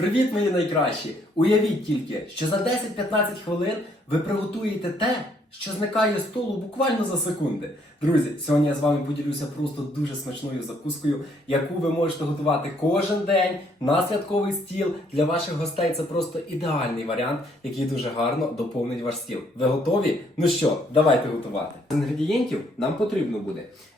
Привіт, мої найкращі! Уявіть тільки, що за 10-15 хвилин ви приготуєте те, що зникає з столу буквально за секунди. Друзі, сьогодні я з вами поділюся просто дуже смачною закускою, яку ви можете готувати кожен день на святковий стіл. Для ваших гостей це просто ідеальний варіант, який дуже гарно доповнить ваш стіл. Ви готові? Ну що, давайте готувати. З інгредієнтів нам потрібно буде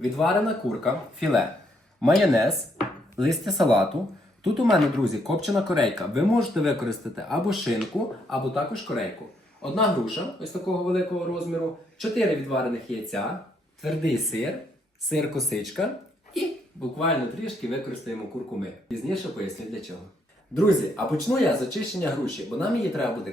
відварена курка, філе, майонез, листя салату. Тут у мене, друзі, копчена корейка. Ви можете використати або шинку, або також корейку. Одна груша, ось такого великого розміру, чотири відварених яйця, твердий сир, сир косичка і буквально трішки використаємо куркуми. Пізніше поясню для чого. Друзі, а почну я з очищення груші, бо нам її треба буде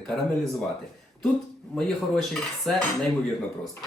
карамелізувати. Тут, мої хороші, все неймовірно просто.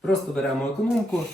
Просто беремо економку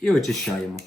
і очищаємо.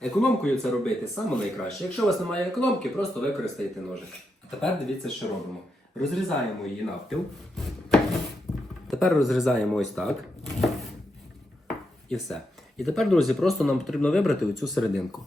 Економкою це робити саме найкраще. Якщо у вас немає економки, просто використайте ножик. А тепер дивіться, що робимо. Розрізаємо її навпіл. Тепер розрізаємо ось так. І все. І тепер, друзі, просто нам потрібно вибрати оцю серединку.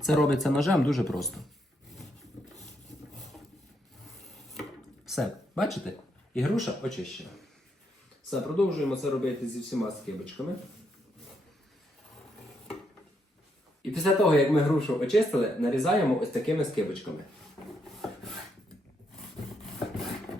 Це робиться ножем дуже просто. Все, бачите? І груша очищена. Все, продовжуємо це робити зі всіма скибочками. І після того, як ми грушу очистили, нарізаємо ось такими скибочками.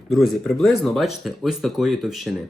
Друзі, приблизно бачите ось такої товщини.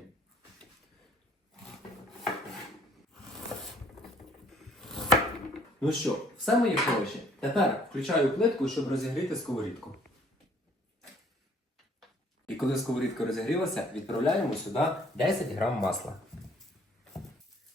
Ну що, все мої хороші. Тепер включаю плитку, щоб розігріти сковорідку. І коли сковорідка розігрілася, відправляємо сюди 10 грам масла.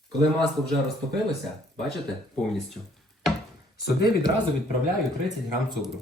Коли масло вже розтопилося, бачите, повністю. Сюди відразу відправляю 30 грам цукру.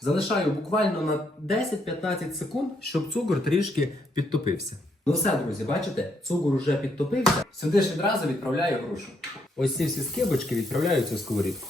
Залишаю буквально на 10-15 секунд, щоб цукор трішки підтопився. Ну все, друзі, бачите, цукор вже підтопився. Сюди ж відразу відправляю грушу. Ось ці всі скибочки відправляю цю сковорідку.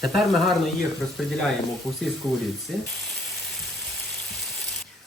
Тепер ми гарно їх розподіляємо по всій сковорідці.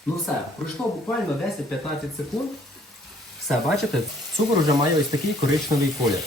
Ну все, пройшло буквально 10-15 секунд. Все, бачите, цукор вже має ось такий коричневий колір.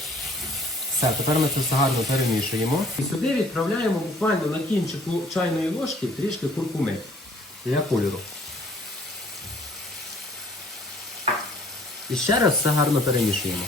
Все, тепер ми це все гарно перемішуємо. І сюди відправляємо буквально на кінчику чайної ложки трішки куркуми для кольору. І ще раз все гарно перемішуємо.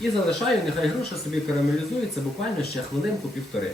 І залишаю, нехай груша собі карамелізується буквально ще хвилинку-півтори.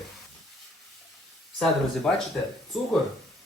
Все, друзі, бачите, цукор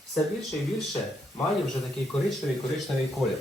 все більше і більше має вже такий коричневий коричневий колір.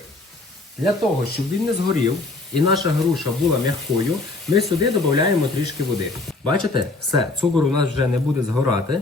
Для того, щоб він не згорів і наша груша була м'якою, ми сюди додаємо трішки води. Бачите, все, цукор у нас вже не буде згорати.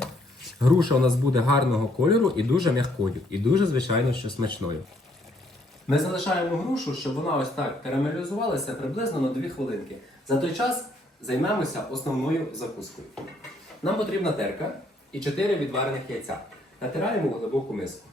Груша у нас буде гарного кольору і дуже м'якою, і дуже, звичайно, що смачною. Ми залишаємо грушу, щоб вона ось так карамелізувалася приблизно на 2 хвилинки. За той час займемося основною закускою. Нам потрібна терка і 4 відварених яйця. Натираємо в глибоку миску.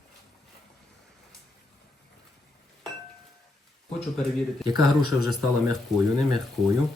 Хочу перевірити, яка груша вже стала м'якою, не м'якою.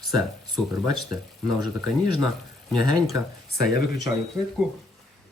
Все, супер, бачите? Вона вже така ніжна, м'ягенька. Все, я виключаю плитку,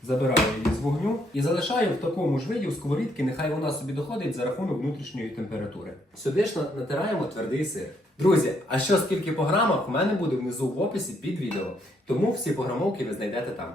забираю її з вогню і залишаю в такому ж виді у сковорідки, нехай вона собі доходить за рахунок внутрішньої температури. Сюди ж натираємо твердий сир. Друзі, а що скільки по грамах, у мене буде внизу в описі під відео. Тому всі пограмовки ви знайдете там.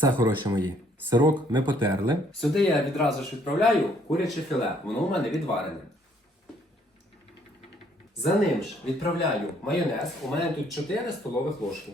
Все, хороші мої. Сирок ми потерли. Сюди я відразу ж відправляю куряче філе. Воно у мене відварене. За ним ж відправляю майонез. У мене тут 4 столових ложки.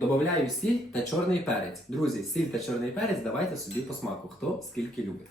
Добавляю сіль та чорний перець. Друзі, сіль та чорний перець давайте собі по смаку. Хто скільки любить.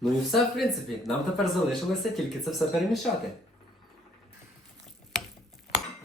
Ну і все, в принципі, нам тепер залишилося тільки це все перемішати.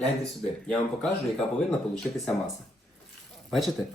Гляньте сюди, я вам покажу, яка повинна получитися маса. Бачите?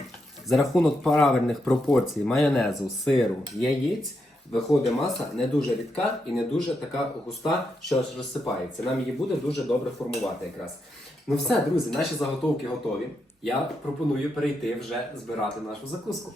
За рахунок правильних пропорцій майонезу, сиру, яєць виходить маса не дуже рідка і не дуже така густа, що аж розсипається. Нам її буде дуже добре формувати якраз. Ну все, друзі, наші заготовки готові. Я пропоную перейти вже збирати нашу закуску.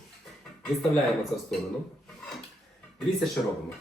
Відставляємо це в сторону. Дивіться, що робимо.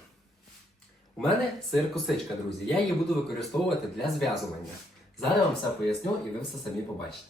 У мене сир косичка, друзі. Я її буду використовувати для зв'язування. Зараз я вам все поясню і ви все самі побачите.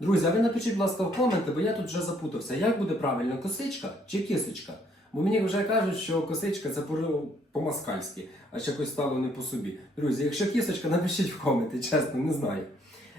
Друзі, а ви напишіть, будь ласка, в коменти, бо я тут вже запутався, як буде правильно, косичка чи кисочка? Бо мені вже кажуть, що косичка це по- по-москальськи, а ще якось стало не по собі. Друзі, якщо кисочка, напишіть в коменти, чесно, не знаю.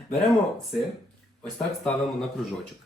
Беремо сир, ось так ставимо на кружочок.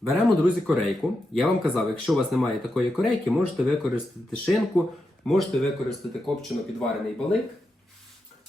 Беремо, друзі, корейку. Я вам казав, якщо у вас немає такої корейки, можете використати шинку, можете використати копчено підварений балик.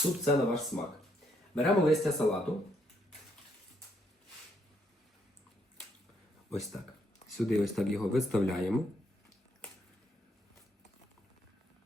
Тут це на ваш смак. Беремо листя салату. Ось так. Сюди ось так його виставляємо.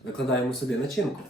Викладаємо сюди начинку.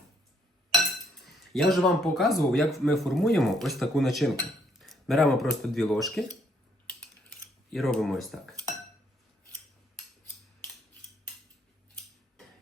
Я вже вам показував, як ми формуємо ось таку начинку. Беремо просто дві ложки і робимо ось так.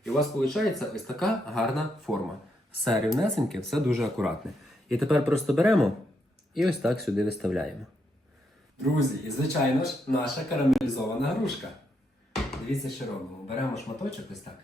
І у вас виходить ось така гарна форма. Все рівнесеньке, все дуже акуратне. І тепер просто беремо і ось так сюди виставляємо. Друзі, і звичайно ж, наша карамелізована грушка. Дивіться, що робимо. Беремо шматочок ось так.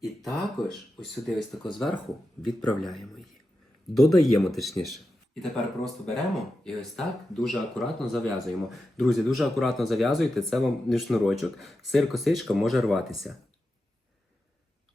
І також ось сюди, ось тако зверху, відправляємо її. Додаємо точніше. І тепер просто беремо і ось так дуже акуратно зав'язуємо. Друзі, дуже акуратно зав'язуйте, це вам не шнурочок. Сир косичка може рватися.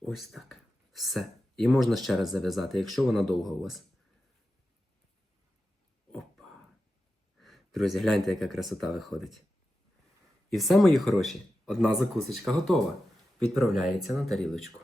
Ось так. Все. І можна ще раз зав'язати, якщо вона довга у вас. Опа. Друзі, гляньте, яка красота виходить. І все, мої хороші, одна закусочка готова. Відправляється на тарілочку.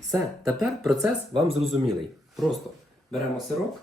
Все, тепер процес вам зрозумілий. Просто беремо сирок,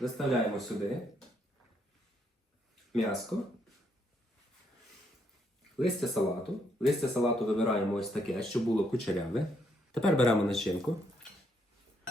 виставляємо сюди м'яско, листя салату. Листя салату вибираємо ось таке, щоб було кучеряве. Тепер беремо начинку.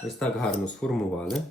Ось так гарно сформували.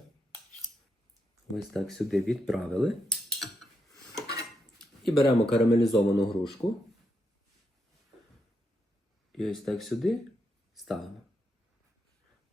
Ось так сюди відправили. І беремо карамелізовану грушку. І ось так сюди ставимо.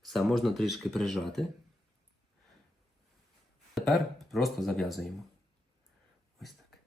Все, можна трішки прижати. Тепер просто зав'язуємо. Ось так.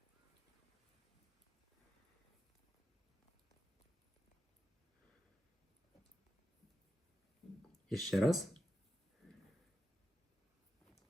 І ще раз.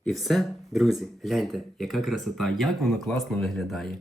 І все, друзі, гляньте, яка красота, як воно класно виглядає.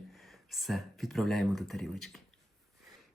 Все, відправляємо до тарілочки.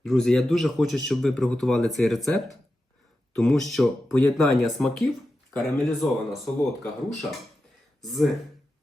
Друзі, я дуже хочу, щоб ви приготували цей рецепт, тому що поєднання смаків, карамелізована солодка груша з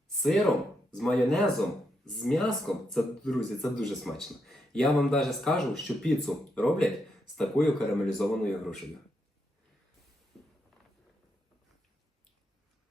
сиром, з майонезом, з м'яском, це, друзі, це дуже смачно. Я вам навіть скажу, що піцу роблять з такою карамелізованою грушею.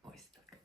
Ось так.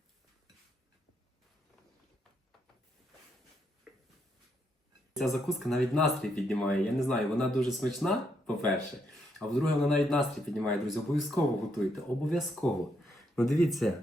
Ця закуска навіть настрій піднімає. Я не знаю, вона дуже смачна, по-перше. А по-друге, вона навіть настрій піднімає, друзі. Обов'язково готуйте. Обов'язково. Ну дивіться,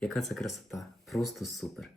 яка це красота. Просто супер.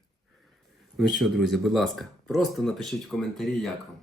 Ну що, друзі, будь ласка, просто напишіть в коментарі, як вам.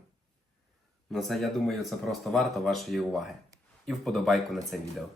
Ну це, я думаю, це просто варто вашої уваги. І вподобайку на це відео.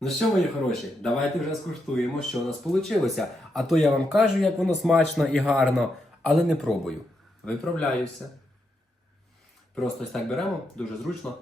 Ну що, мої хороші, давайте вже скуштуємо, що у нас вийшло. А то я вам кажу, як воно смачно і гарно, але не пробую. Виправляюся. Просто ось так беремо, дуже зручно.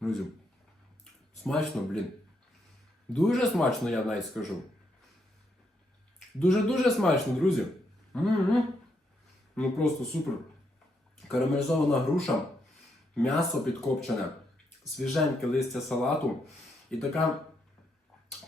Друзі, смачно, блін. Дуже смачно, я навіть скажу. Дуже-дуже смачно, друзі. М-м-м. Ну просто супер. Карамелізована груша, м'ясо підкопчене, свіженьке листя салату і така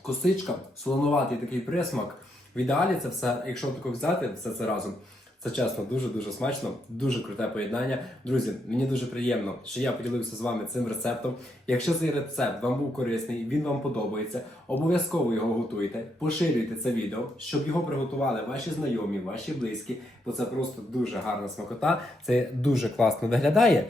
косичка, солонуватий такий присмак. В ідеалі це все, якщо тако взяти все це разом, це чесно, дуже-дуже смачно, дуже круте поєднання. Друзі, мені дуже приємно, що я поділився з вами цим рецептом. Якщо цей рецепт вам був корисний, він вам подобається, обов'язково його готуйте, поширюйте це відео, щоб його приготували ваші знайомі, ваші близькі, бо це просто дуже гарна смакота. Це дуже класно виглядає.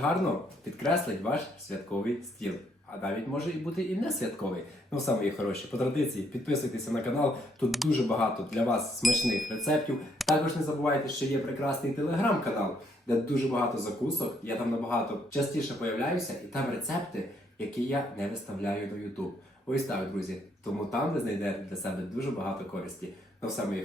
Гарно підкреслить ваш святковий стіл. А навіть може і бути і не святковий. Ну, все, мої хороші, по традиції, підписуйтеся на канал. Тут дуже багато для вас смачних рецептів. Також не забувайте, що є прекрасний телеграм-канал, де дуже багато закусок. Я там набагато частіше появляюся, і там рецепти, які я не виставляю на YouTube. Ось так, друзі. Тому там ви знайдете для себе дуже багато користі. Ну, все, мої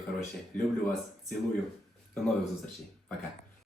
хороші, люблю вас, цілую. До нових зустрічей. Пока.